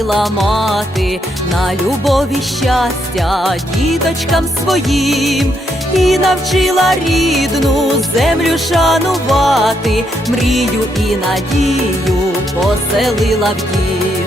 любисток мати на любові щастя діточкам своїм і навчила рідну землю шанувати, мрію і надію поселила в дім.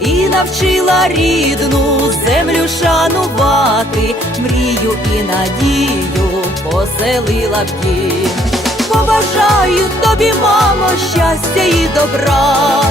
І навчила рідну землю шанувати, мрію і надію поселила в дім. Побажаю тобі, мамо, щастя і добра,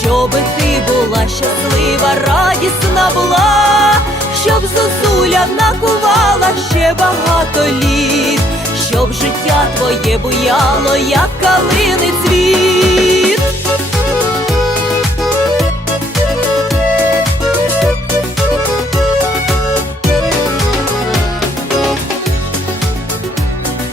щоби ти була щаслива, радісна була, щоб зозуля накувала ще багато літ, щоб життя твоє буяло, як калини цвіт.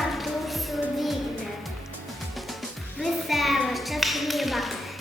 Матусю рідна. Весела, щаслива,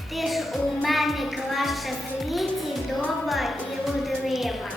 ти ж у мене клаша світі, добра і удлива.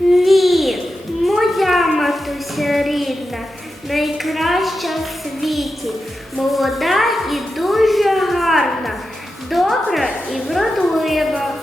Ні, моя матуся рідна, найкраща в світі, молода і дуже гарна, добра і вродлива.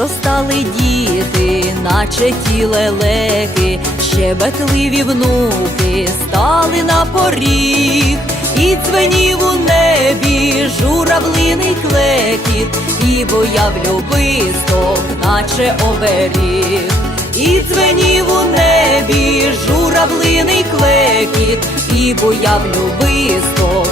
Підростали діти, наче ті лелеки, щебетливі внуки стали на поріг, і дзвенів у небі журавлиний клекіт, і бояв любисток, наче оберіг. І дзвенів у небі журавлиний клекіт, і буяв любисток,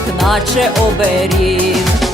наче оберіг.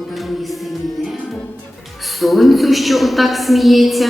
Подарує синє небо? Сонцю, що отак сміється,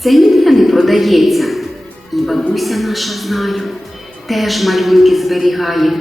це ніде не продається. І бабуся наша знаю, теж малюнки зберігає.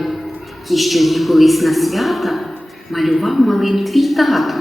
Ті, що їй колись на свята малював малим твій тато.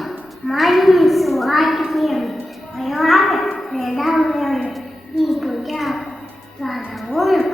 Маленький сладкий дневник, моя лапа передал мне и подяку за дарунок,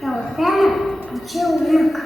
та оце поцілунок.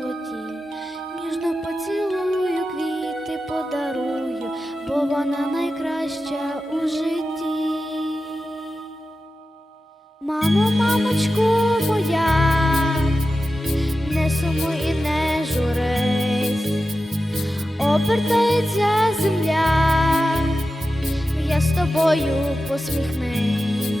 Я тобою посміхнись.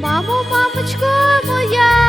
Мамо, мамочко моя,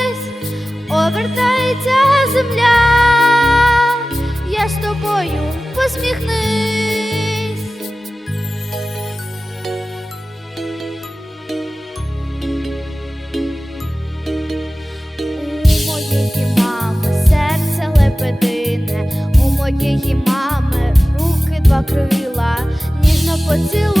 крила, ніжно поцілуй.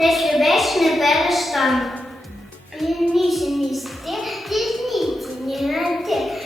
десь любиш не перестань. Ніжні місці, різниці, ні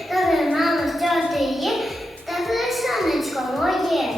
то не мамо, що ти є, та сонечко моє.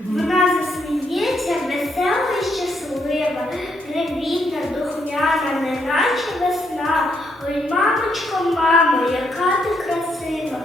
Вона засміється, весела і щаслива, привітна, духняна, неначе весна. Ой, мамочко, мамо, яка ти красива.